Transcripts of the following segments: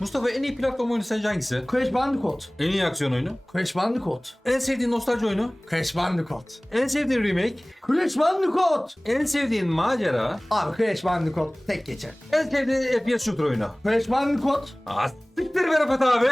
Mustafa en iyi platform oyunu sence hangisi? Crash Bandicoot. En iyi aksiyon oyunu? Crash Bandicoot. En sevdiğin nostalji oyunu? Crash Bandicoot. En sevdiğin remake? Crash Bandicoot. En sevdiğin macera? Abi Crash Bandicoot tek geçer. En sevdiğin FPS shooter oyunu? Crash Bandicoot. Aa, siktir be Rafat abi.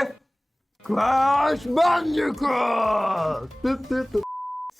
Crash Bandicoot.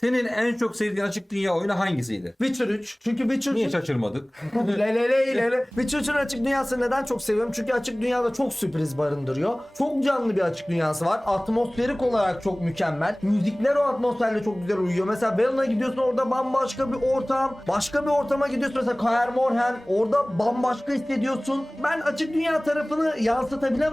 Senin en çok sevdiğin açık dünya oyunu hangisiydi? Witcher 3. Çünkü Witcher Niye 3 şaşırmadık? le le le le le. Witcher 3'ün açık dünyasını neden çok seviyorum? Çünkü açık dünyada çok sürpriz barındırıyor. Çok canlı bir açık dünyası var. Atmosferik olarak çok mükemmel. Müzikler o atmosferle çok güzel uyuyor. Mesela Bellin'a gidiyorsun orada bambaşka bir ortam. Başka bir ortama gidiyorsun mesela Kaer Morhen. Orada bambaşka hissediyorsun. Ben açık dünya tarafını yansıtabilen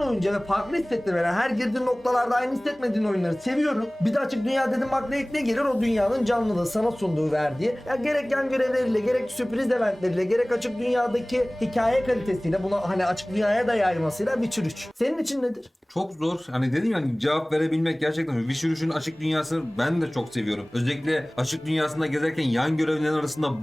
oyuncu ve farklı hissettiren her girdiğin noktalarda aynı hissetmediğin oyunları seviyorum. Bir de açık dünya dedim bak ne, ne gelir o dünyanın canlılığı sana sunduğu verdiği. Ya gerek yan görevleriyle gerek sürpriz eventleriyle gerek açık dünyadaki hikaye kalitesiyle bunu hani açık dünyaya da yaymasıyla Witcher 3. Senin için nedir? Çok zor. Hani dedim ya hani cevap verebilmek gerçekten. Witcher 3'ün açık dünyasını ben de çok seviyorum. Özellikle açık dünyasında gezerken yan görevlerin arasında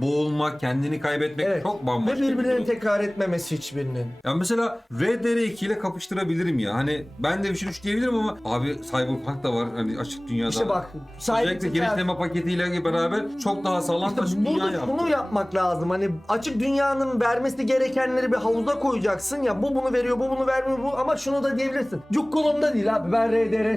boğulmak, kendini kaybetmek Evet. çok Ve bambaşka. bir birbirlerini tekrar etmemesi hiçbirinin. Ya mesela RDR2 ile kapıştırabilirim ya. Hani ben de Witcher 3 diyebilirim ama abi Cyberpunk da var hani açık dünyada. İşte bak. Özellikle genişleme paketiyle beraber çok daha sağlam İşte açık dünya yaptı. bunu yapmak lazım. Hani açık dünyanın vermesi gerekenleri bir havuza koyacaksın ya bu bunu veriyor, bu bunu vermiyor bu ama şunu da diyebilirsin. Cuk kolumda değil abi. Ben RDR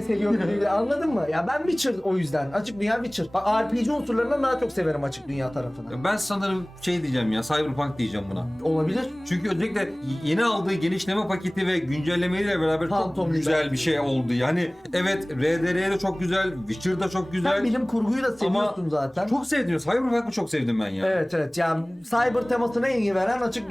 seviyorum değil. Anladın mı? Ya ben Witcher o yüzden. Açık dünya Witcher. Bak RPG unsurlarından daha çok severim açık dünya tarafını. Ben sanırım şey diyeceğim ya Cyberpunk diyeceğim buna. Olabilir. Çünkü özellikle yeni aldığı genişleme paketi ve güncellemeyle beraber Phantom çok güzel bir şey oldu. Yani evet RDR de çok güzel, Witcher da çok güzel. bilim kurguyu da seviyorsun zaten. Çok sevdim. Cyberpunk'ı çok sevdim ben ya. Evet evet yani cyber temasını en iyi veren açık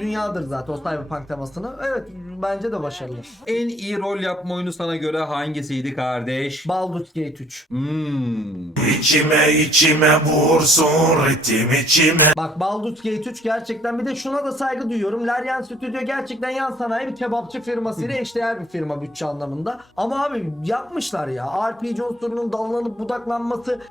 dünyadır zaten o cyberpunk temasını. Evet bence de başarılı. En iyi rol yapma oyunu sana göre hangisiydi kardeş? Baldur's Gate 3. Hmm. İçime içime vursun ritim içime Bak Baldur's Gate 3 gerçekten bir de şuna da saygı duyuyorum. Larian Studio gerçekten yan sanayi bir kebapçı firmasıyla eşdeğer bir firma bütçe anlamında. Ama abi yapmışlar ya. RPG unsurunun dallanıp budaklanması,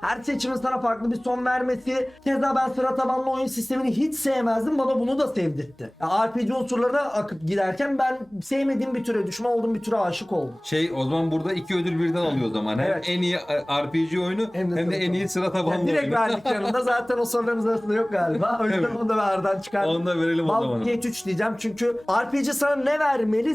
her seçimin sana farklı bir son vermesi. Keza ben sıra tabanlı oyun sistemini hiç sevmezdim. Bana bunu da sevdirtti. Ya RPG unsurlarına akıp giderken ben sevmediğim bir türe, düşman olduğum bir türe aşık oldum. Şey o zaman burada iki ödül birden alıyor o zaman. Hem Evet. en iyi e, RPG oyunu hem Hem de, en iyi sıra tabanlı Yani direkt oyunu. verdik yanında zaten o sorularımız arasında yok galiba. O yüzden Evet. onu da verden çıkardık. Onu da verelim o Baldur's zaman. Gate 3 diyeceğim çünkü RPG sana ne vermeli?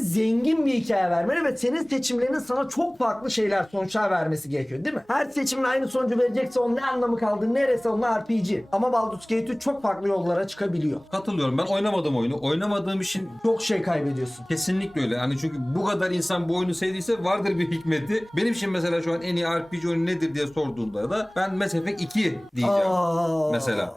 Zengin bir hikaye vermeli ve senin seçimlerinin sana çok farklı şeyler, sonuçlar vermesi gerekiyor değil mi? Her seçimin aynı sonucu verecekse onun ne anlamı kaldı? Neresi onun RPG? Ama Baldur's Gate 3 çok farklı yollara çıkabiliyor. Katılıyorum. Ben oynamadım oyunu. Oynamadığım için Çok şey kaybediyorsun. Kesinlikle öyle. Hani çünkü bu kadar insan bu oyunu sevdiyse vardır bir hikmeti. Benim için mesela şu an en iyi RPG oyunu nedir diye sorduğunda da ben Mass Effect 2 diyeceğim. Aa. Mesela.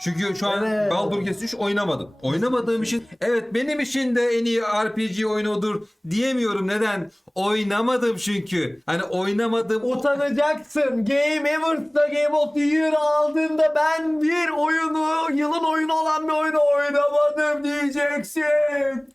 Çünkü şu an Evet. Baldur's Gate 3 oynamadım. Oynamadığım için evet benim için de en iyi RPG oyunudur diyemiyorum. Neden? Oynamadım çünkü. Hani oynamadım. Utanacaksın. Game Awards'da Game of the Year aldığında ben bir oyunu, yılın oyunu olan bir oyunu oynamadım diyeceksin.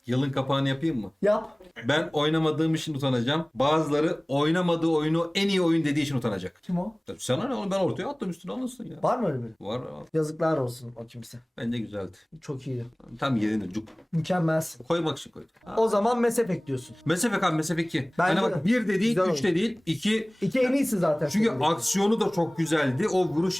Yılın kapağını yapayım mı? Yap. Ben oynamadığım için utanacağım. Bazıları oynamadığı oyunu en iyi oyun dediği için utanacak. Kim o? Sana ne oğlum ben ortaya attım üstüne alırsın ya. Var mı öyle biri? Var. Yazıklar olsun o kimse. Bence güzeldi. Çok iyiydi. Tam yerinde cuk. Mükemmelsin. Koymak için koydum. Ha. O zaman Effect diyorsun. Effect abi Effect 2. Bence Hani bak de. bir de değil, Güzel üç de değil, iki. İki en iyisi zaten. Çünkü aksiyonu da çok güzeldi. O vuruş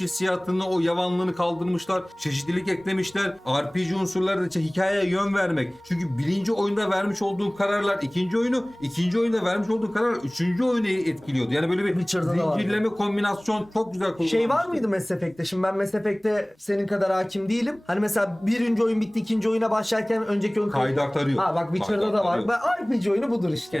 hissiyatını, o yavanlığını kaldırmışlar. Çeşitlilik eklemişler. RPG unsurları da işte hikayeye yön vermek. Çünkü birinci oyunda vermiş olduğun kararlar ikinci oyunu, ikinci oyunda vermiş olduğun kararlar üçüncü oyunu etkiliyordu. Yani böyle bir Witcher'da da vardı. zincirleme kombinasyon çok güzel kullanılmıştı. şey var mıydı Mass Effect'te? Şimdi ben Mass Effect'te senin kadar hakim değilim. Hani mesela birinci oyun bitti, ikinci oyuna başlarken önceki oyun Kaydı aktarıyor. Ha bak Witcher'da da var. Ben RPG oyunu budur işte.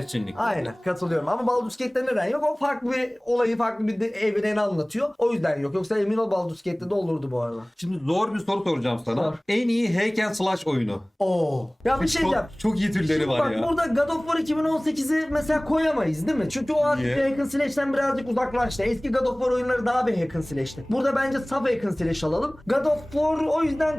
Kesinlikle. Aynen katılıyorum ama Baldur's Gate'de neden yok? O farklı bir olayı, farklı bir evreni anlatıyor. O yüzden yok. Yoksa emin ol Baldur's Gate'de de olurdu bu arada. Şimdi zor bir soru soracağım sana. Sor. En iyi hack and slash oyunu. Oo. Ya bir şey çok, diyeceğim. çok iyi türleri Şimdi var bak ya. burada God of War 2018'i mesela koyamayız değil mi? Çünkü o artık Niye? hack and slash'ten birazcık uzaklaştı. Eski God of War oyunları daha bir hack and slash'ti. Burada bence sub hack and slash alalım. God of War o yüzden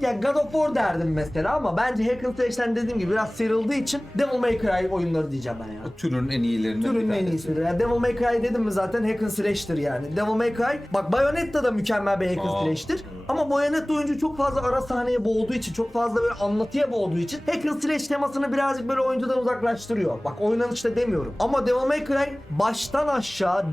ya God of War derdim mesela ama bence hack and slash'ten dediğim gibi biraz sıyrıldığı için Devil May Cry oyunları diyeceğim ben ya. Türün en iyilerinden Türünün bir en iyisidir. Yani Devil May Cry dedim mi zaten hack and slash'tir yani. Devil May Cry bak Bayonetta da mükemmel bir hack and slash'tir. Ama Bayonetta oyuncu çok fazla ara sahneye boğduğu için, çok fazla böyle anlatıya boğduğu için hack and slash temasını birazcık böyle oyuncudan uzaklaştırıyor. Bak oynanışta demiyorum. Ama Devil May Cry baştan aşağı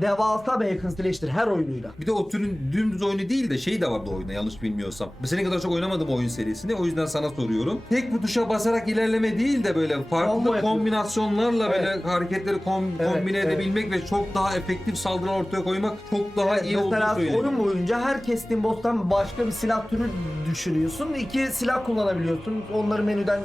devasa bir hack and slash'tir her oyunuyla. Bir de o türün dümdüz oyunu değil de şey de vardı oyunda yanlış bilmiyorsam. Senin kadar çok oynamadım oyun serisini o yüzden sana soruyorum. Tek bir tuşa basarak ilerleme değil de böyle Combo farklı yapıyor. kombinasyonlarla Evet. böyle hareketleri kom- Evet, kombine evet. edebilmek ve çok daha efektif saldırılar ortaya koymak çok daha Evet, iyi olduğunu Mesela söyleniyor. oyun boyunca her kestiğin boss'tan başka bir silah türü düşürüyorsun. İki silah kullanabiliyorsun. Onları menüden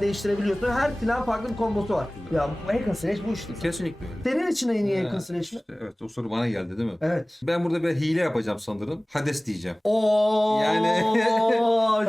değiştirebiliyorsun. Her silahın farklı bir kombosu var. Ya hack and slash bu işte. Kesinlikle öyle. Senin için en iyi hack and slash mi? işte evet o soru bana geldi değil mi? Evet. Ben burada bir hile yapacağım sanırım. Hades diyeceğim. Oo, Yani-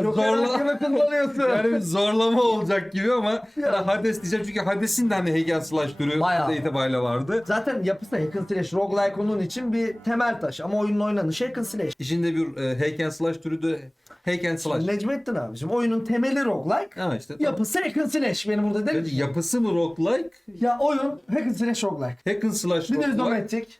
Zorla- kullanıyorsun. Yani bir zorlama olacak gibi ama yani Hades diyeceğim çünkü Hades'in de hani hack and slash türü Bayağı. itibariyle vardı. Zaten yapısı da hack and slash, roguelike onun için bir temel taş. Ama oyunun oynanışı hack and slash. İçinde bir e, hack and slash türü de hack and slash. Necmettin abicim oyunun temeli roguelike. Ha işte. tamam. Yapısı hack and slash benim burada dedim. Yani yapısı mı roguelike? Ya oyun hack and slash roguelike. Hack and slash Bir de roguelike. izometrik.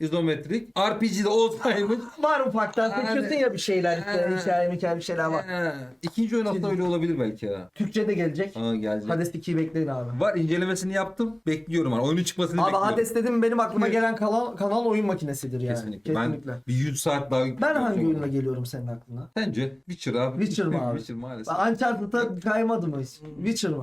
İzometrik. RPG'de olsaymış. Var ufaktan seçiyorsun ya bir şeyler işte Ha. hikaye hikaye bir şeyler var. Ha, İkinci oyun aslında öyle olabilir belki ya. Türkçe de gelecek. Aa gelecek. Hades 2'yi bekleyin abi. Var incelemesini yaptım. Bekliyorum hani oyunun çıkmasını Abi bekliyorum. Hades dedim benim aklıma gelen kanal, kanal oyun makinesidir yani. Kesinlikle. Kesinlikle. Ben bir 100 saat daha... Ben, hangi oyunla geliyorum senin aklına? Bence Witcher abi. Witcher mı abi? Witcher maalesef. Uncharted'a kaymadı mı? Witcher mı?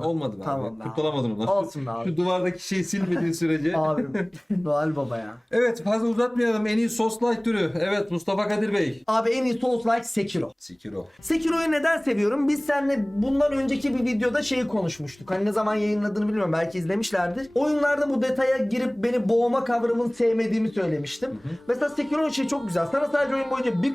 Olmadı mı Tamam. abi? Kurtulamadın onu. Olsun abi. Şu duvardaki şeyi silmediğin sürece. Abi Noel Baba ya. Evet fazla uzatmayalım. En iyi sos light türü. Evet Mustafa Kadir Bey. Abi en iyi Souls-like Sekiro. Sekiro. Sekiro'yu neden seviyorum? Biz seninle bundan önceki bir videoda şeyi konuşmuştuk. Hani ne zaman yayınladığını bilmiyorum. Belki izlemişlerdir. Oyunlarda bu detaya girip beni boğma kavramını sevmediğimi söylemiştim. Mesela Sekiro'nun şey çok güzel. Sana sadece oyun boyunca bir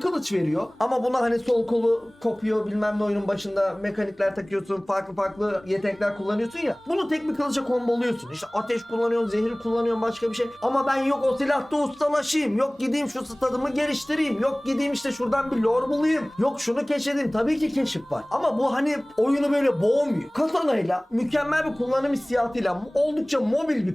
kılıç veriyor. Ama buna hani sol kolu kopuyor bilmem ne oyunun başında mekanikler takıyorsun. Farklı farklı yetenekler kullanıyorsun ya. Bunu tek bir kılıca komboluyorsun. İşte ateş kullanıyorsun, zehir kullanıyorsun başka bir şey. Ama ben yok o silahta ustalaşayım. Yok gideyim şu stadımı geliştireyim. Yok gideyim işte şuradan bir lore bulayım. Yok şunu keşfedeyim. Tabii ki keşif var. Ama bu hani oyunu böyle boğmuyor. Katana'yla mükemmel bir kullanım hissiyatıyla oldukça mobil bir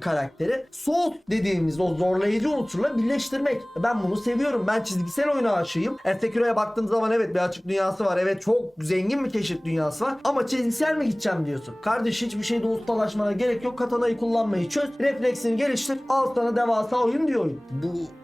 karakteri Souls dediğimiz o zorlayıcı unsurla birleştirmek. Ben bunu seviyorum. Ben çizgisel oyuna aşığıyım. E, Sekiro'ya baktığın zaman evet bir açık dünyası var. Evet çok zengin bir keşif dünyası var. Ama çizgisel mi gideceğim diyorsun. Kardeş hiçbir şeyde ustalaşmana gerek yok. Katana'yı kullanmayı çöz. Refleksini geliştir. Al sana devasa oyun diyor oyun. Bu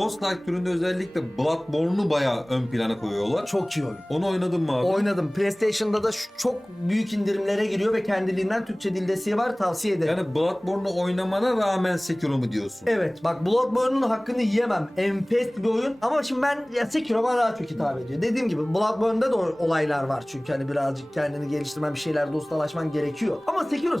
light türünde özellikle Bloodborne'u bayağı ön plana koyuyorlar. Çok iyi oyun. Onu oynadın mı abi? Oynadım. PlayStation'da da çok büyük indirimlere giriyor ve kendiliğinden Türkçe dil desteği var. Tavsiye ederim. Yani Bloodborne'u oynamana rağmen Sekiro mu diyorsun? Evet bak Bloodborne'un hakkını yiyemem. Enfes bir oyun ama şimdi ben ya Sekiro bana daha çok hitap ediyor. Dediğim gibi Bloodborne'da da o- olaylar var çünkü hani birazcık kendini geliştirmen bir şeylerde ustalaşman gerekiyor. Ama Sekiro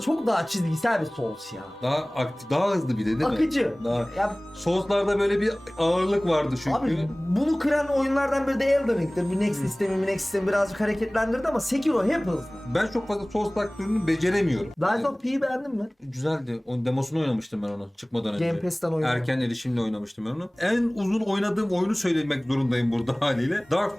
çok daha çizgisel bir Souls ya. Daha aktif, daha hızlı bir de değil mi? Akıcı. Daha... Ya Souls'larda böyle bir ağırlık vardı çünkü. abi bunu kıran oyunlardan biri de Elden Ring'dir. Bir Next sistemi, bir Next sistemi birazcık hareketlendirdi ama Sekiro hep hızlı. Ben çok fazla Souls türünü beceremiyorum. Lies of P'yi beğendin mi? Güzeldi. Onun demosunu oynamıştım ben onu çıkmadan önce. Game Pass'ten oynadım. Erken erişimle oynamıştım ben onu. En uzun oynadığım oyunu söylemek zorundayım burada haliyle. Dark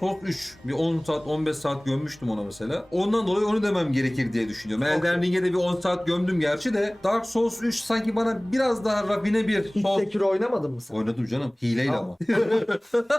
Souls 3. Bir 10 saat 15 saat gömmüştüm ona mesela. Ondan dolayı onu demem gerekir diye düşünüyorum. Elden Ring'e de bir 10 saat gömdüm gerçi de. Dark Souls 3 sanki bana biraz daha rafine bir Hiç Souls... Sekiro oynamadın mı sen? Oynadım canım. Hileyle Tamam. ama.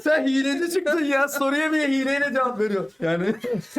Sen hileci çıktın ya. Soruya bile hileyle cevap veriyor. Yani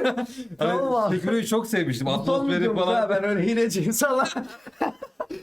Tamam hani. Sekiro'yu çok sevmiştim. Atmosferi falan. ha, ben öyle hileciyim sana.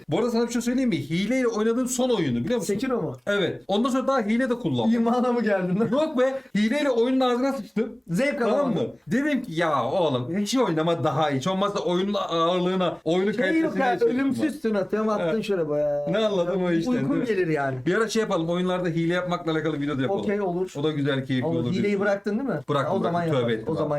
Bu arada sana bir şey söyleyeyim mi? Hileyle oynadığım son oyunu biliyor musun? Sekiro mu? Evet. Ondan sonra daha hile de kullanmadım. İmana mı geldin lan? Yok be. Hileyle oyunun ağzına sıçtım. Zevk Tamam mı? Dedim ki ya oğlum hiç oynama daha iyi. Hiç olmazsa oyunun ağırlığına, oyunun Şey yok kalitesine ya şey ölümsüzsün atıyorum attın şöyle baya. Ne anladım o işte, değil Uykum mi? gelir yani. Bir ara şey yapalım. Oyunlarda hile yapmakla alakalı video da yapalım. Okey olur. O da güzel, keyifli Olur. olur. Hileyi bıraktın değil mi? Bıraktım, O zaman bıraktım. Tövbe yaparız. ettim O abi. zaman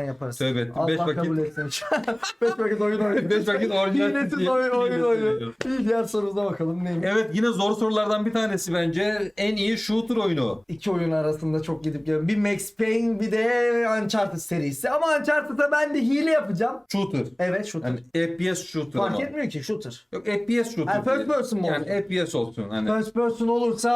yaparız. Tövbe ettim. Allah Beş vakit- kabul etsin. Beş vakit oyun oynuyor. Beş vakit orijinal Hilesiz oyun oynuyor. Diğer sorumuza bakalım neymiş. Evet yine zor sorulardan bir tanesi bence. En iyi shooter oyunu. İki oyun arasında çok gidip geliyorum. Bir Max Payne bir de Uncharted serisi. Ama Uncharted'a ben de hile yapacağım. Shooter. Evet shooter. Yani FPS shooter Fark ama. etmiyor ki shooter. Yok FPS shooter. Yani first person mu Yani olsun? FPS olsun. Hani. First person olursa...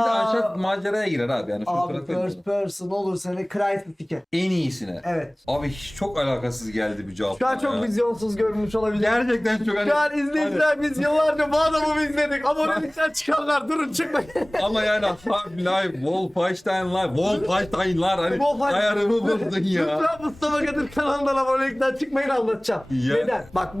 Bir de aşağı maceraya girer abi yani. Abi first person olursa ne Crysis 2. En iyisine. Evet. Abi hiç çok alakasız geldi bir cevap. Şu an çok ya. vizyonsuz görmüş olabilir. Gerçekten çok hani. Şu an izleyiciler biz yıllarca bu adamı izledik. Abonelikten çıkanlar durun çıkmayın. Ama yani Half-Life, Wolfenstein Live, Wolfenstein'lar hani Wolfenstein- ayarımı bozdun ya. Lütfen Mustafa Kadir kanalından abonelikten çıkmayın anlatacağım. Ya. Neden? Bak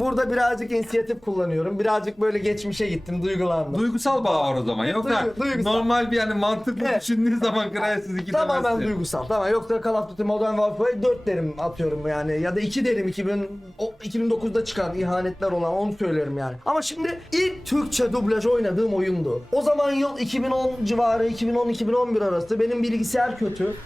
burada birazcık inisiyatif kullanıyorum. Birazcık böyle geçmişe gittim duygulandım. Duygusal bağ var o zaman. Yoksa Duygu- duygusal. normal bir yani mantıklı Evet. düşündüğün zaman Crysis 2 Tamamen demezsin. duygusal. Tamam yoksa Call of Duty Modern Warfare 4 derim atıyorum yani ya da 2 derim 2000 o 2009'da çıkan ihanetler olan onu söylerim yani. Ama şimdi ilk Türkçe dublaj oynadığım oyundu. O zaman yıl 2010 civarı 2010-2011 arası benim bilgisayar kötü.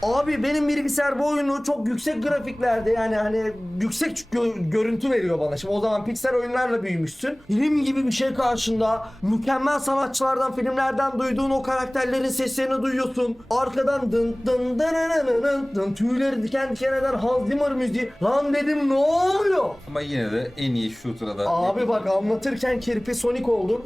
Abi benim bilgisayar bu oyunu çok yüksek grafiklerde yani hani yüksek gö- görüntü veriyor bana. Şimdi o zaman piksel oyunlarla büyümüşsün. Film gibi bir şey karşında mükemmel sanatçılardan filmlerden duyduğun o karakterlerin seslerini duyuyorsun. Arkadan dın dın dın dın dın dın dın tüyleri diken diken eden Hans Zimmer müziği. Lan dedim ne oluyor? Ama yine de en iyi shooter'a da... Abi bak anlatırken kirpi Sonic oldum.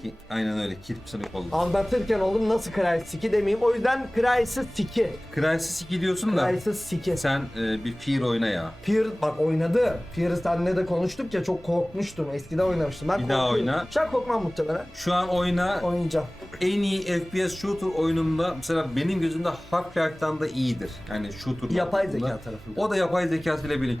Ki- Aynen öyle. Kirp Sonic oldu. Anlatırken oldum nasıl Crysis 2 demeyeyim. O yüzden Crysis 2. Crysis 2 diyorsun da Crysis 2. sen e, bir Fear oyna ya. Fear bak oynadı. Fear'ı seninle de konuştuk ya çok korkmuştum. Eskiden oynamıştım. Ben Bir daha korkuyorum. oyna. Şu an korkmam muhtemelen. Şu an oyna Oynayacağım. en iyi FPS shooter oyununda mesela benim gözümde Half-Life'dan da iyidir. Yani shooter Yapay zeka tarafında. O da yapay zekasıyla beni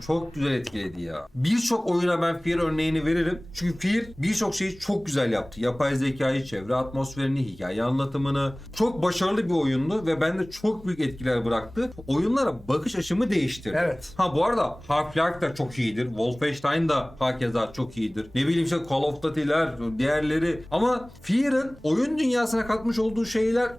çok güzel etkiledi ya. Birçok oyuna ben Fear örneğini veririm. Çünkü Fear birçok şeyi çok güzel yaptı. Yapay zekayı, çevre atmosferini, hikaye anlatımını. Çok başarılı bir oyundu ve bende çok büyük etkiler bıraktı. Oyunlara bakış açımı değiştirdi. Evet. Ha bu arada Half-Life da çok iyidir. Wolfenstein da hakeza çok iyidir. Ne bileyim işte Call of Duty'ler, diğerleri. Ama Fear'ın oyun dünyasına katmış olduğu şeyler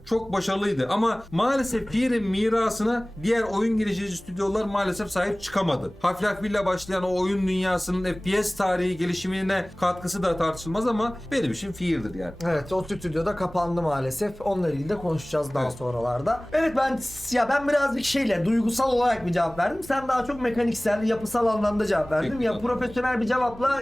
çok başarılıydı. Ama maalesef Fear'ın mirasına diğer oyun geliştirici stüdyolar maalesef sahip çıkamadı. Half-Life 1 ile başlayan o oyun dünyasının FPS tarihi gelişimine katkısı da tartışılmaz ama benim için Fear'dır yani. Evet o stüdyoda kapandı maalesef. Onunla ilgili de konuşacağız daha Evet. sonralarda. Evet ben ya ben birazcık şeyle duygusal olarak bir cevap verdim. Sen daha çok mekaniksel, yapısal anlamda cevap verdin. Peki. Ya profesyonel bir cevapla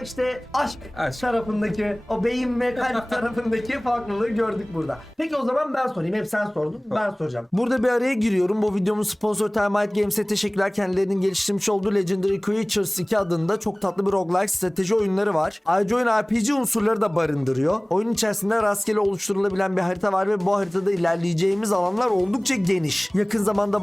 işte aşk, Aşk. tarafındaki o beyin ve kalp tarafındaki farklılığı gördük burada. Peki o zaman ben sorayım. Hep sen sordun. Ben soracağım. Burada bir araya giriyorum. Bu videomun sponsoru Termite Games'e teşekkürler. Kendilerinin geliştirmiş olduğu Legendary Creatures 2 adında çok tatlı bir roguelike strateji oyunları var. Ayrıca oyun RPG unsurları da barındırıyor. Oyun içerisinde rastgele oluşturulabilen bir harita var ve bu haritada ilerleyeceğimiz alanlar oldukça geniş. Yakın zamanda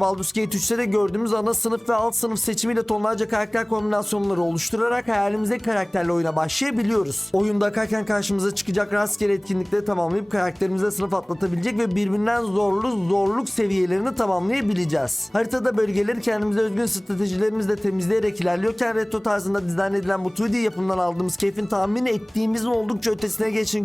Baldur's Gate 3'te de gördüğümüz ana sınıf ve alt sınıf seçimiyle tonlarca karakter kombinasyonları oluşturarak hayalimizdeki karakterle oyuna başlayabiliyoruz. Oyunda akarken karşımıza çıkacak rastgele etkinlikleri tamamlayıp karakterimize sınıf atlatabilecek ve birbirinden zorlu zorluk seviyelerini tamamlayabileceğiz. Haritada bölgeleri kendimize özgün stratejilerimizle temizleyerek ilerliyorken retro tarzında dizayn edilen bu 2D yapımdan aldığımız keyfin tahmin ettiğimizin oldukça ötesine geçtiğini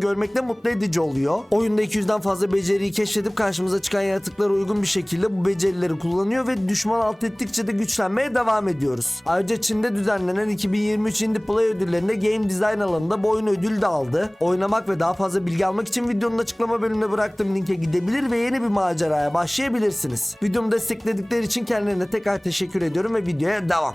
görmek de mutlu edici oluyor. Oyunda 200'den fazla beceriyi keşfedip karşımıza çıkan yaratıklara uygun bir şekilde bu becerileri kullanıyor ve düşman alt ettikçe de güçlenmeye devam ediyoruz. Ayrıca Çin'de düzenlenen 2023 Indie Play ödüllerinde Game Design alanında bu oyun ödül de aldı. Oynamak ve daha fazla bilgi almak için videonun açıklama bölümüne bıraktığım linke gidebilir ve yeni bir maceraya başlayabilirsiniz. Videomu destekledikleri için kendilerine tekrar teşekkür ediyorum ve videoya devam.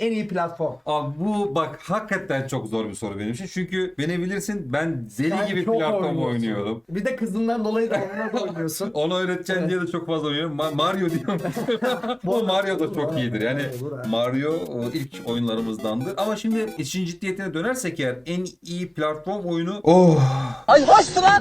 En iyi platform. Abi bu bak hakikaten çok zor bir soru benim için. Çünkü beni bilirsin ben deli gibi çok platform oynuyorum. Bir de kızından dolayı da oyuna da oynuyorsun. Onu öğreteceğim Evet. diye de çok fazla oynuyorum. Ma- Mario diyorum. Bu Mario da çok iyidir. Yani. Mario o ilk oyunlarımızdandır. Ama şimdi işin ciddiyetine dönersek eğer en iyi platform oyunu Oh. Ay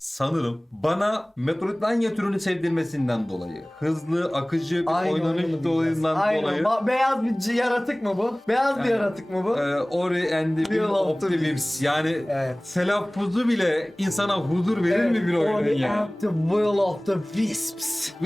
Sanırım bana Metroidvania türünü sevdirmesinden dolayı. Hızlı, akıcı bir Aynı oynanış dolayından Aynen. dolayı. Ba- beyaz bir c- yaratık mı bu? Beyaz bir Yani, yaratık mı bu? Ee, Ori and the Will of the. Yani Evet. telaffuzu bile insana huzur verir mi bir oyunun ya? and the Will of the Wisps.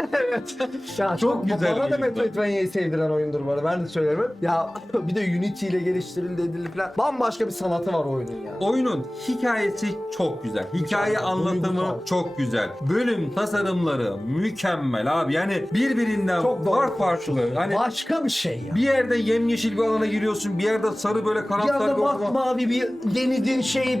evet. Ya Çok güzel Bana da oyun. Metroidvania'yı sevdiren oyundur bu arada. Ben de söylerim. Ya bir de Unity ile geliştirildi edildi falan. Bambaşka bir sanatı var oyunun ya. Oyunun hikayesi çok güzel. Hikaye Mükemmel, anlatımı duygusal. çok güzel. Bölüm tasarımları mükemmel abi. Yani birbirinden Çok doğru. var farklı. Hani Başka bir şey ya. bir yerde yemyeşil bir alana giriyorsun. Bir yerde sarı böyle Bir karanlıklar anda görüyorsun. masmavi bir denizin şeyi,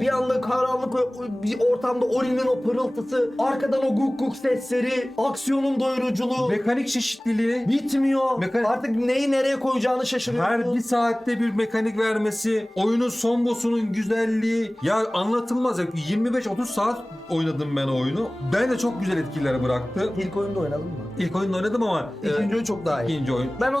bir anda karanlık bir ortamda Ori'nin o pırıltısı, arkadan o guk guk sesleri, aksiyonun doyuruculuğu. Mekanik çeşitliliği. Bitmiyor. Mekanik- Artık neyi nereye koyacağını şaşırıyorsun. Her bir saatte bir mekanik vermesi, oyunun son boss'unun güzelliği. Ya anlatılmaz. ya. 20 25-30 saat oynadım ben oyunu. Ben de çok güzel etkiler bıraktı. İlk oyunda oynadın mı? İlk oyunda oynadım ama İkinci e, oyun çok daha iyi. ikinci oyun. Ben o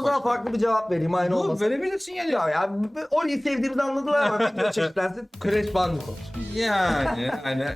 zaman farklı bir cevap vereyim aynı Yok, olmasın. verebilirsin yani. Ya ya orayı sevdiğimizi anladılar ama video çeşitlensin. Crash Bandicoot. Yani yani.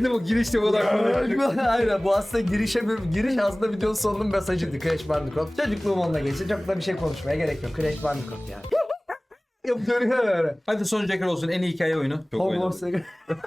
ne bu girişte odaklanıyor. Aynen bu aslında girişe bir giriş aslında videonun sonunun mesajıydı Crash Bandicoot. Çocukluğum onunla geçti. Çok da bir şey konuşmaya gerek yok. Crash Bandicoot yani. Yapıyor öyle. Hadi son Joker olsun en iyi hikaye oyunu. Çok oynadım.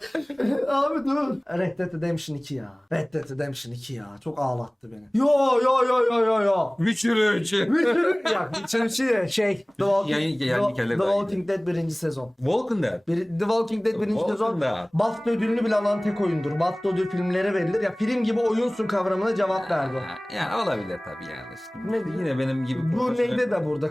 Abi dur. Red Dead Redemption 2 ya. Red Dead Redemption 2 ya. Çok ağlattı beni. Yo yo yo yo yo yo. Witcher 3. Witcher ya Witcher 3 ya, şey The Walking, Yani- yani The- hikayeler The daha iyi. Walking Dead birinci sezon. Walking Dead. Bir, The Walking Dead birinci Walking sezon Dead. BAFTA ödülünü bile alan tek oyundur. BAFTA ödül filmlere verilir. Ya film gibi oyunsun kavramına cevap verdi. o. Yani olabilir tabii yani. Şimdi Ne? Yine benim gibi Bu profesyonel- neyde de burada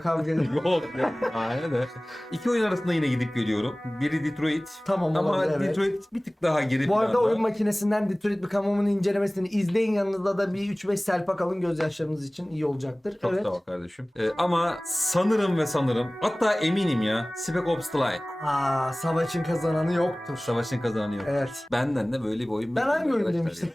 kavga ediyor. Yok yok. Aynen de. İki oyun arasında yine gidip geliyorum. Biri Detroit. Tamam Ama olabilir evet. Detroit bir tık daha geri Bu arada oyun makinesinden Detroit Become Human'ın incelemesini izleyin yanınızda da bir 3-5 selpak alın gözyaşlarınız için iyi olacaktır. Çok evet. sağ ol kardeşim. Ee, ama sanırım ve sanırım hatta eminim ya Spec Ops The Line. Aa, savaşın kazananı yoktur. Savaşın kazananı yok. Evet. Benden de böyle bir oyun Ben hangi oyun bekliyorum demiştim?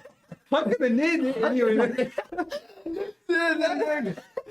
Hakikaten neydi en iyi oyun?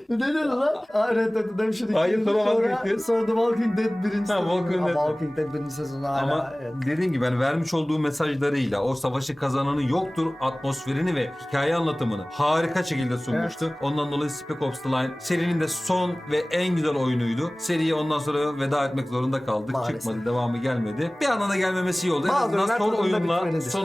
Ne dedin lan? Aa, Red Dead Redemption 2. Hayır, sonra sonra, vazgeçtin. sonra The Walking Dead birinci Ha, sezonu. Walking Aa, Dead. Walking Dead birinci sezonu hala. Ama evet. dediğim gibi ben vermiş olduğu mesajlarıyla o savaşı kazananı yoktur atmosferini ve hikaye anlatımını harika şekilde sunmuştu. Ondan dolayı Spec Ops The Line serinin de son ve en güzel oyunuydu. Seriye ondan sonra veda etmek zorunda kaldık. Maalesef. Çıkmadı, devamı gelmedi. Bir yandan da gelmemesi iyi oldu. En Bazı azından oyunlar son tadında oyunla, bitmelidir. son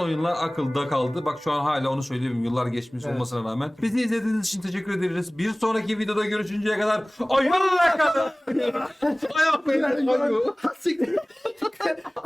oyunla akılda kaldı. Bak şu an hala onu söylüyorum yıllar geçmiş olmasına rağmen. Bizi izlediğiniz için teşekkür ederiz. Bir sonraki videoda görüşünceye kadar ayağına kadar.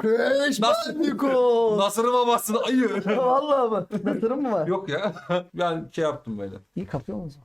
Crash Nasıl-. Nasırıma bassın ayı. Vallahi mı? Nasırım mı var? Yok ya. Ben şey yaptım böyle. İyi kapıyor musun?